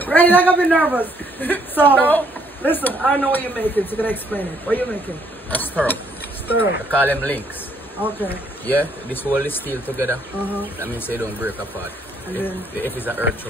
Right, you're not gonna be nervous. So, No. listen, I know what you're making, so you gotta explain it. What you making? A stirrup. Stir. I call them links. Okay. Yeah, this whole is steel together. Uh-huh. That means they don't break apart. And If, then- if it's an earth.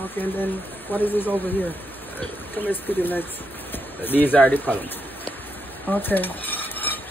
Okay, and then what is this over here? Come here, speedy legs. These are the columns. Okay.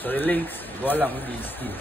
So the links go along with these steel.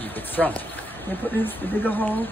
Keep it strong. You put this, the bigger hole,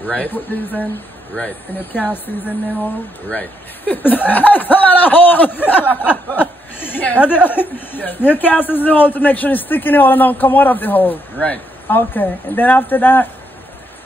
you Right, put these in, right, and you cast these in the hole. right. That's a lot of hole. And then- You cast this in the hole to make sure it's stick in the hole and don't come out of the hole. Right. Okay, and then after that,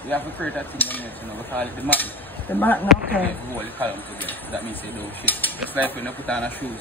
We have to create that thing in there, you know, we call it the mat. the mat, Yeah, okay. we hold the column together. That means they don't shit. Just like when you put on a shoes.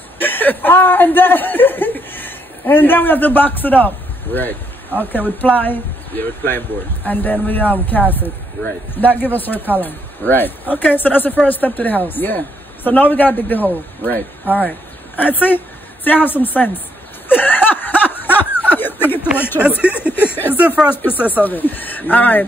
Ah, and then, and then we have to box it up. Right. Okay, with ply, Yeah, with plyboard. and then we um cast it. Right. That give us our column. Right. Okay, so that's the first step to the house. Yeah. So now we gotta dig the hole. Right. All right. All right, see? See, I have some sense. You're thinking too much trouble. it's the first process of it. All right.